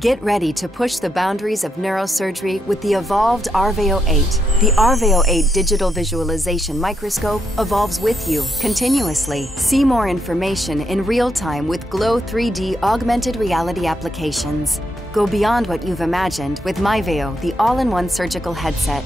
Get ready to push the boundaries of neurosurgery with the evolved Arveo 8. The Arveo 8 digital visualization microscope evolves with you continuously. See more information in real time with Glow 3D augmented reality applications. Go beyond what you've imagined with MyVeo, the all-in-one surgical headset.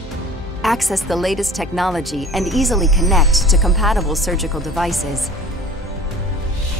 Access the latest technology and easily connect to compatible surgical devices.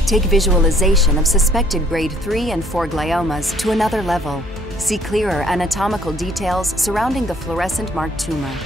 Take visualization of suspected grade 3 and 4 gliomas to another level. See clearer anatomical details surrounding the fluorescent marked tumor.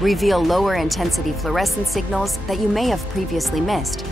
Reveal lower intensity fluorescent signals that you may have previously missed.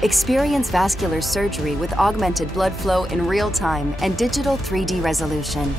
Experience vascular surgery with augmented blood flow in real time and digital 3D resolution.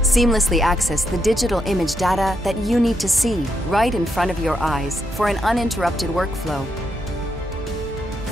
Seamlessly access the digital image data that you need to see right in front of your eyes for an uninterrupted workflow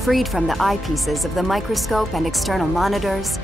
Freed from the eyepieces of the microscope and external monitors,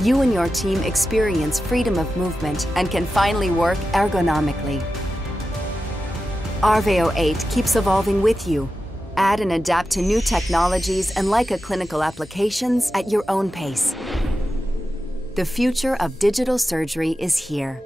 you and your team experience freedom of movement and can finally work ergonomically. Arveo 8 keeps evolving with you. Add and adapt to new technologies and Leica clinical applications at your own pace. The future of digital surgery is here.